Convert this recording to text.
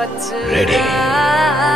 Ready.